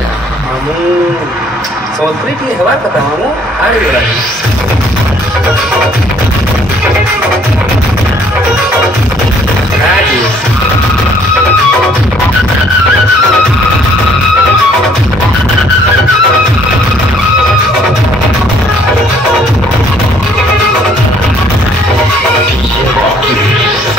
namun Soundtrick hebat kata kamu hari lagi Radio